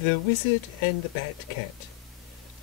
The Wizard and the Bat Cat,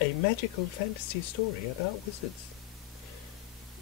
a magical fantasy story about wizards.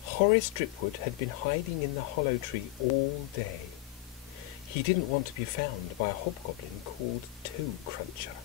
Horace Dripwood had been hiding in the hollow tree all day. He didn't want to be found by a hobgoblin called Toe Cruncher.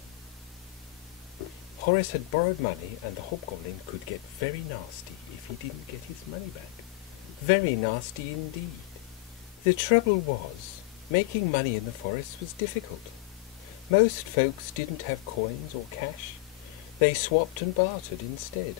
Horace had borrowed money and the hobgoblin could get very nasty if he didn't get his money back. Very nasty indeed. The trouble was, making money in the forest was difficult. Most folks didn't have coins or cash. They swapped and bartered instead.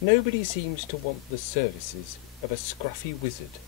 Nobody seemed to want the services of a scruffy wizard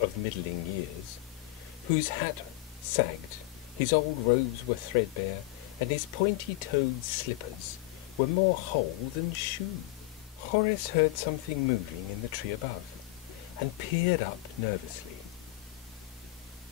of middling years, whose hat sagged, his old robes were threadbare, and his pointy-toed slippers were more hole than shoe. Horace heard something moving in the tree above, and peered up nervously.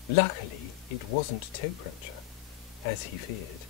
Luckily, it wasn't Toecruncher as he feared.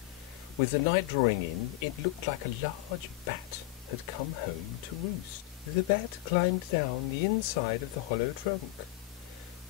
With the night drawing in, it looked like a large bat had come home to roost. The bat climbed down the inside of the hollow trunk.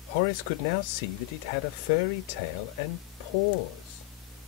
Horace could now see that it had a furry tail and paws.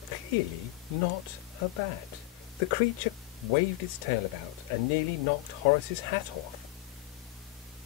Clearly not a bat. The creature waved its tail about and nearly knocked Horace's hat off.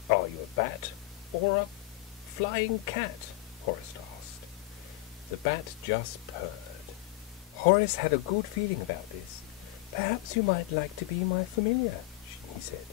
Are you a bat or a flying cat? Horace asked. The bat just purred. Horace had a good feeling about this. Perhaps you might like to be my familiar, he said.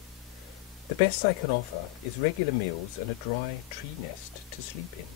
The best I can offer is regular meals and a dry tree nest to sleep in.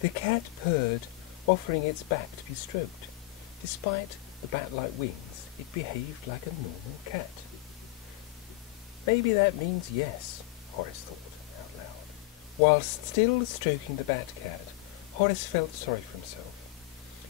The cat purred, offering its back to be stroked. Despite the bat-like wings, it behaved like a normal cat. Maybe that means yes, Horace thought out loud. While still stroking the bat-cat, Horace felt sorry for himself.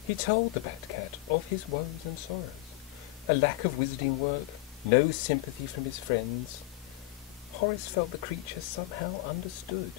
He told the Bat-Cat of his woes and sorrows, a lack of wizarding work, no sympathy from his friends. Horace felt the creature somehow understood.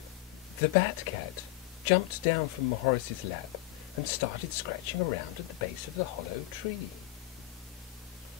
The Bat-Cat jumped down from Horace's lap and started scratching around at the base of the hollow tree.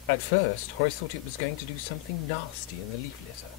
At first, Horace thought it was going to do something nasty in the leaf litter.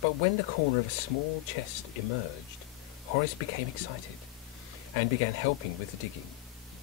But when the corner of a small chest emerged, Horace became excited and began helping with the digging.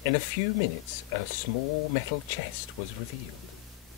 In a few minutes, a small metal chest was revealed.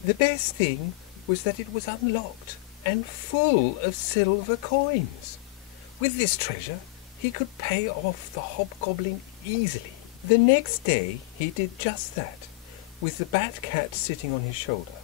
The best thing was that it was unlocked and full of silver coins. With this treasure, he could pay off the hobgoblin easily. The next day, he did just that, with the bat-cat sitting on his shoulder.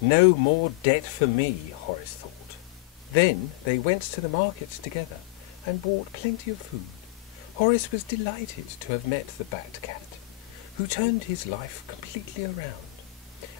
No more debt for me, Horace thought. Then they went to the market together and bought plenty of food. Horace was delighted to have met the bat-cat who turned his life completely around.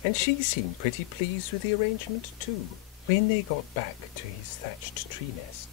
And she seemed pretty pleased with the arrangement too. When they got back to his thatched tree nest,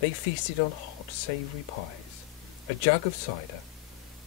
they feasted on hot savoury pies, a jug of cider,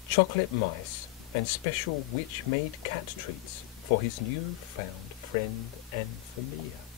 chocolate mice, and special witch-made cat treats for his new-found friend and familiar.